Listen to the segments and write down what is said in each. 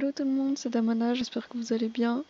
Hello tout le monde, c'est Damana, j'espère que vous allez bien.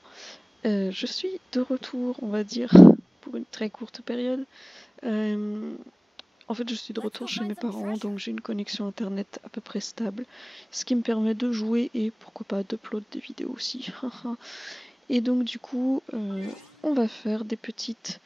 Euh, je suis de retour, on va dire, pour une très courte période. Euh, en fait, je suis de retour chez mes parents, donc j'ai une connexion internet à peu près stable, ce qui me permet de jouer et pourquoi pas d'upload des vidéos aussi. et donc du coup, euh, on va faire des petites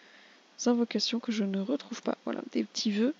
invocations que je ne retrouve pas. Voilà, des petits vœux.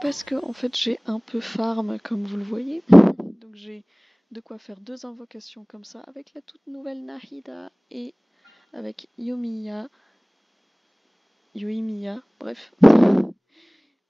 Parce que en fait j'ai un peu farm comme vous le voyez. Donc j'ai de quoi faire deux invocations comme ça avec la toute nouvelle Nahida et avec Yomiya. Yoimiya, bref.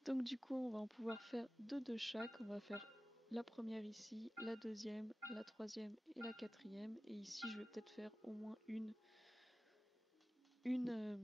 Donc du coup on va en pouvoir faire deux de chaque. On va faire la première ici, la deuxième, la troisième et la quatrième. Et ici je vais peut-être faire au moins une une euh,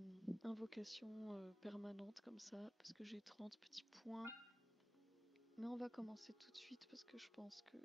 invocation euh, permanente comme ça parce que j'ai 30 petits points mais on va commencer tout de suite parce que je pense que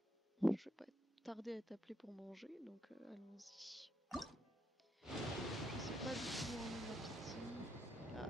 je vais pas tarder à être appelé pour manger, donc euh, allons-y. Je sais pas du tout où en est ma petite. Ah,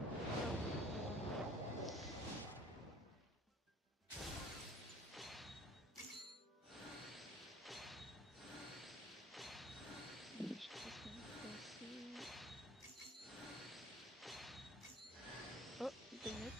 Oh, Bennett,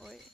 ouais.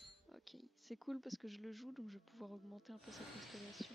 C'est cool parce que je le joue, donc je vais pouvoir augmenter un peu sa constellation.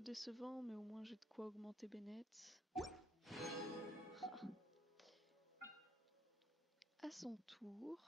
Décevant, mais au moins j'ai de quoi augmenter Bennett. Ah. À son tour.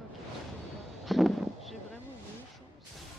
Ok, j'ai vraiment eu chance.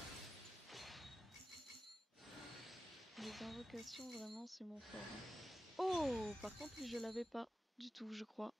Les invocations, vraiment, c'est mon fort. Hein. Oh Par contre, je l'avais pas du tout, je crois.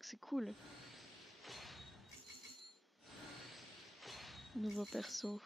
C'est cool. Nouveau perso.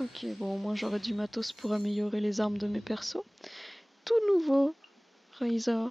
Ok, bon, au moins j'aurais du matos pour améliorer les armes de mes persos. Tout nouveau, Razor.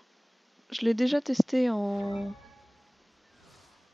Je l'ai déjà testé en...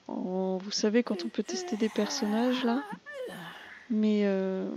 Vous savez, quand on peut tester des personnages, là. Mais... Euh...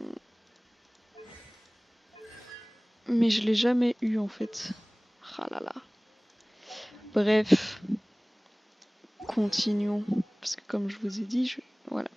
Mais je l'ai jamais eu, en fait. Ah là là. Bref. Continuons. Parce que comme je vous ai dit, je... Voilà.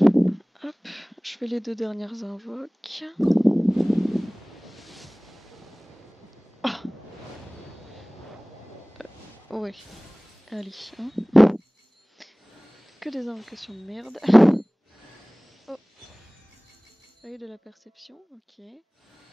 Hop. Je fais les deux dernières invoques. Ouais. Allez, hein. Que des invocations de merde. oh. De la perception, ok.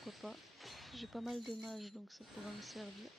Pourquoi pas. J'ai pas mal de mages, donc ça pourra me servir.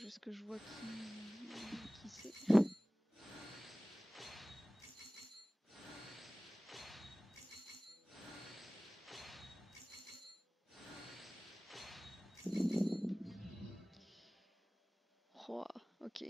juste que je vois qui, qui c'est. ok.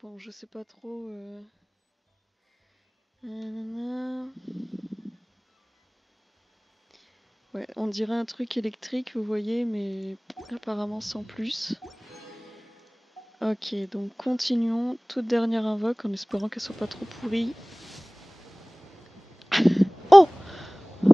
Bon, je sais pas trop. Euh... Ouais, on dirait un truc électrique, vous voyez, mais apparemment sans plus. Ok, donc continuons. Toute dernière invoque en espérant qu'elle soit pas trop pourrie. oh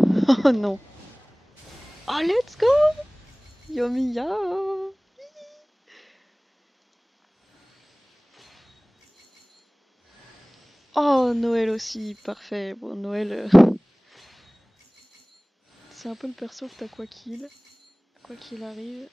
Oh non Oh, let's go Yomiya Oh, Noël aussi, parfait. Bon, Noël... Euh, c'est un peu le perso que t'as quoi qu'il. Quoi qu'il arrive.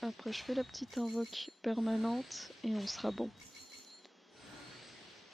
Après, je fais la petite invoque permanente et on sera bon.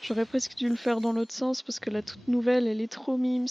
J'aurais presque dû le faire dans l'autre sens parce que la toute nouvelle, elle est trop mimes.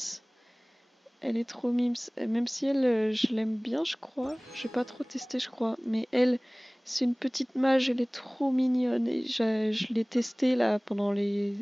Elle est trop mimes. même si elle, euh, je l'aime bien, je crois. J'ai pas trop testé, je crois. Mais elle, c'est une petite mage, elle est trop mignonne. Et je, l'ai testée là pendant les,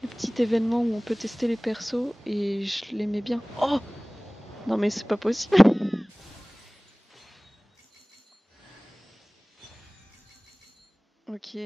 petits événements où on peut tester les persos et je l'aimais bien. Oh Non mais c'est pas possible. ok.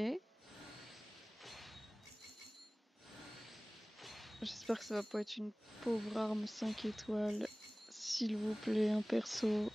J'espère que ça va pas être une pauvre arme 5 étoiles. S'il vous plaît, un perso.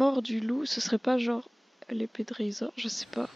mort du loup, ce serait pas genre l'épée de Razor Je sais pas.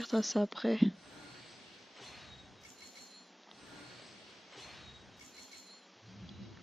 Regardera ça après.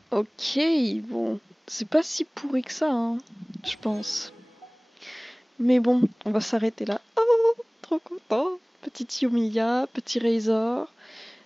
Ok, bon, c'est pas si pourri que ça, hein, je pense. Mais bon, on va s'arrêter là. Oh, trop content. Petite Yumiya, petit Razor,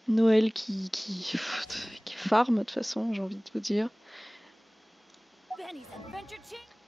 Noël qui, qui, qui farme de toute façon, j'ai envie de vous dire.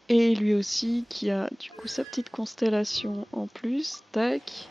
Et lui aussi qui a du coup sa petite constellation en plus. Tac.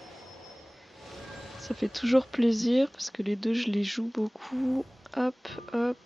Ça fait toujours plaisir parce que les deux je les joue beaucoup. Hop, hop.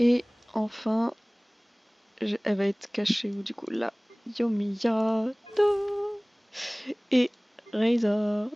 Et enfin, elle va être cachée où du coup là. Yomiya. Et Razor.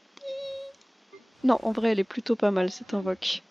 Non, en vrai, elle est plutôt pas mal cette invoque.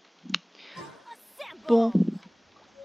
Bon,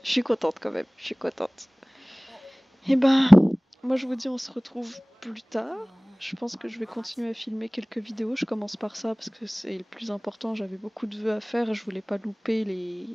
je suis contente quand même, je suis contente. Et eh ben, moi je vous dis, on se retrouve plus tard. Je pense que je vais continuer à filmer quelques vidéos. Je commence par ça parce que c'est le plus important. J'avais beaucoup de vœux à faire et je voulais pas louper les,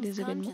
les événements.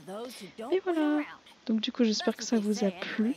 Et voilà. Donc du coup, j'espère que ça vous a plu.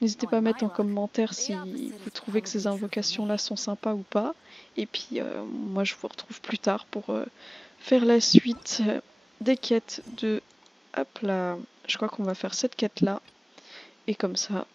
N'hésitez pas à mettre en commentaire si vous trouvez que ces invocations-là sont sympas ou pas. Et puis, euh, moi, je vous retrouve plus tard pour euh, faire la suite euh, des quêtes de... Hop là, je crois qu'on va faire cette quête-là. Et comme ça,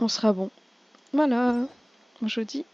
on sera bon. Voilà, je dis,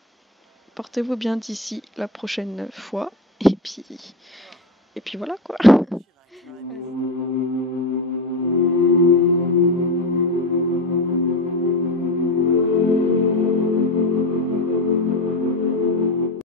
portez-vous bien d'ici la prochaine fois. Et puis, et puis voilà quoi.